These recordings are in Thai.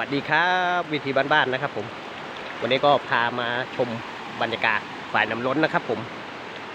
วัสดีครับวิธีบ้านๆนะครับผม วันนี้ก็พามาชมบรรยากาศฝ่ายน้ำล้นนะครับผม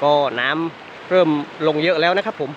ก็น้ำเริ่มลงเยอะแล้วนะครับผม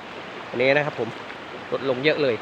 วันนี้นะครับผมลดลงเยอะเลย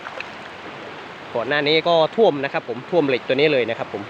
ก่อนหน้านี้ก็ท่วมนะครับ ผมท่วมเหล็กตัวนี้เลยนะครับ ผม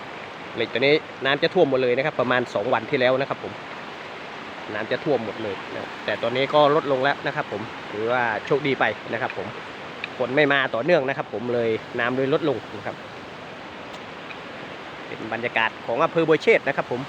เหล็กตัวนี้น้ำจะท่วมหมดเลยนะครับ ประมาณ 2 วันที่แล้วนะครับ ผม น้ำจะท่วมหมดเลยนะแต่ตอนนี้ก็ลดลงแล้วนะครับ ผมถือว่าโชคดีไปนะครับ ผมฝนไม่มาต่อเนื่องนะครับ ผมเลยน้ำเลยลดลงนะครับ เป็นบรรยากาศของอำเภอบัวเชษฐ์นะครับผม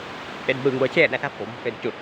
เป็นบึงบัวเชษฐ์นะครับ ผมเป็นจุด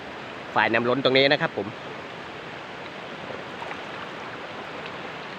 ฝ่ายน้ำล้นตรงนี้นะครับ ผม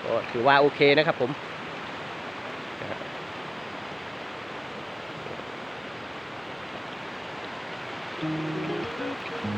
ก็ถือว่าโอเคนะครับผม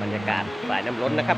บรรยากาศฝ่ายน้ำล้นนะครับ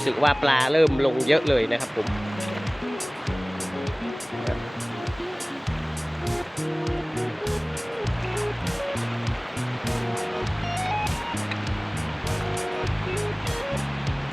รู้สึกว่าปลาเริ่มลงเยอะเลยนะครับผม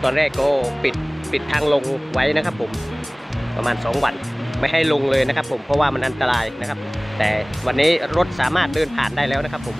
ตอนแรกก็ปิดปิดทางลงไว้นะครับผมประมาณ 2 วันไม่ให้ลงเลยนะครับผมเพราะว่ามันอันตรายนะครับ แต่วันนี้รถสามารถเดินผ่านได้แล้วนะครับผม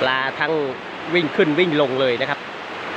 ปลาทั้งวิ่งขึ้นวิ่งลงเลยนะครับ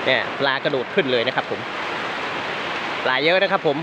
เนี่ยปลากระโดดขึ้นเลยนะครับ ผม ปลาเยอะนะครับ ผม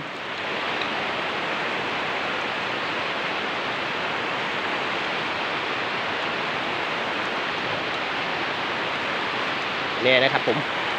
เนี่ยนะครับ ผม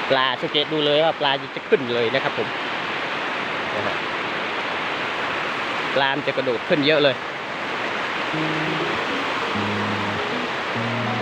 ปลาสังเกตดูเลยว่าปลาจะขึ้นเลยนะครับ ผมปลามจะกระโดดขึ้นเยอะเลย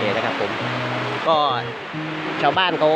นี่นะครับผม ก็ชาวบ้านเขา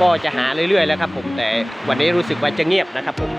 ก็จะหาเรื่อยๆแล้วครับผมแต่วันนี้รู้สึกว่าจะเงียบนะครับผม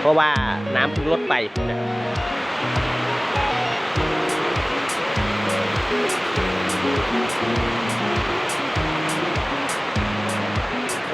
เพราะว่าน้ำเพิ่งลดไปนะ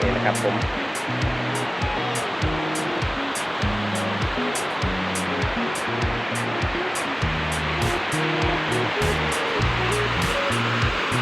นี่นะครับผม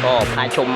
ก็พาชม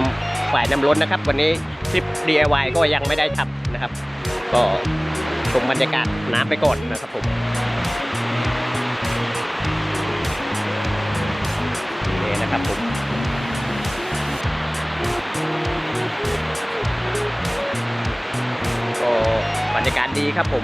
ฝ่ายน้ำล้นนะครับ วันนี้คลิป DIY ก็ยังไม่ได้ทำนะครับ ก็ชมบรรยากาศน้ำไปก่อนนะครับผมนี่นะครับผมก็บรรยากาศดีครับผม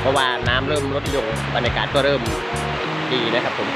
เพราะว่าน้ำเริ่มลดลงบรรยากาศก็เริ่มดีนะครับผม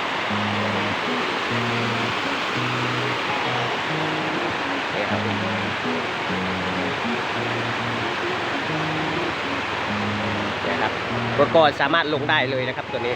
รถก็สามารถลงได้เลยนะครับ ตัวนี้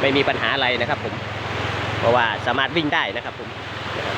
ไม่มีปัญหาอะไรนะครับ ผม เพราะว่าสามารถวิ่งได้นะครับ ผมนะครับ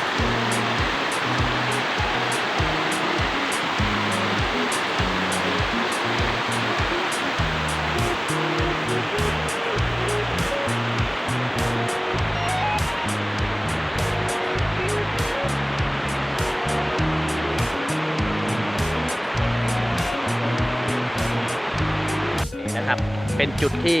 เป็นจุดที่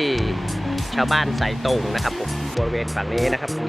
ชาวบ้านสายตรงนะครับผมบริเวณฝั่งนี้นะครับผม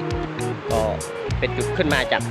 ก็เป็นจุดขึ้นมาจาก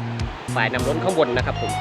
ฝ่ายน้ำล้นข้างบนนะครับผม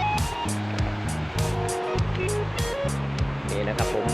นี่นะครับผม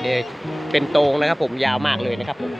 เนี่ยเป็นตรงนะครับผมยาวมากเลยนะครับผม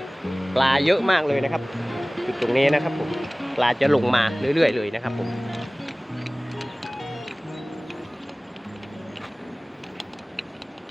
ปลาเยอะมากเลยนะครับจุดตรงนี้นะครับผมปลาจะลงมาเรื่อยๆเลยนะครับผม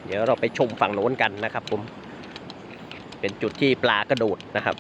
เดี๋ยวเราไปชมฝั่งโน้นกันนะครับผม เป็นจุดที่ปลากระโดดนะครับ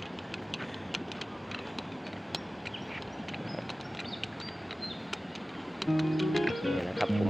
นี่นะครับผม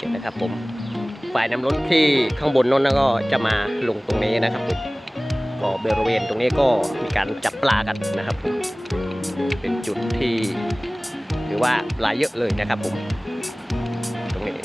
นี่นะครับผม ฝ่ายน้ำล้นที่ข้างบนโน้นก็จะมาลงตรงนี้นะครับผมก็บริเวณตรงนี้ก็มีการจับปลากันนะครับผมเป็นจุดที่ ถือว่าปลาเยอะเลยนะครับผม ตรงนี้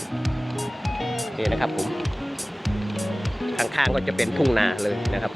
นี่นะครับผม ข้างๆก็จะเป็นทุ่งนาเลยนะครับ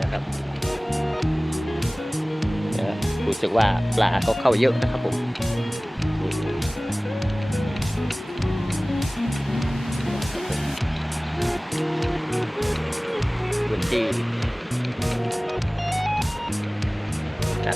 นะครับผมนะครับรู้สึกว่าปลาก็เข้าเยอะนะครับผม พื้นที่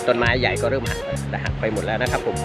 ต้นไม้ใหญ่ก็เริ่มหักแต่หักไปหมดแล้วนะครับผม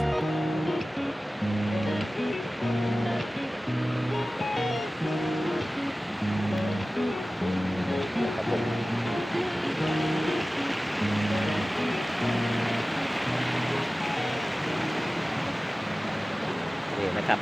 นี่นะครับ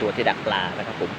ตัวที่ดักปลานะครับผม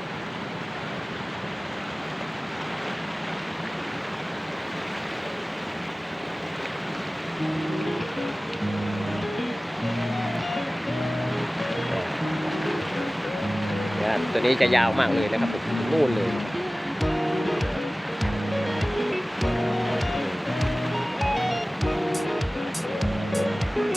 ตัวนี้จะยาวมากเลยนะครับผมนู่นเลยนี่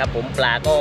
นะครับ ผมปลาก็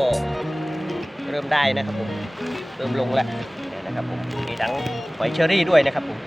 เริ่มได้นะครับผมเริ่มลงแล้วเนี่ยนะครับผมมีทั้งหอยเชอรี่ด้วยนะครับผม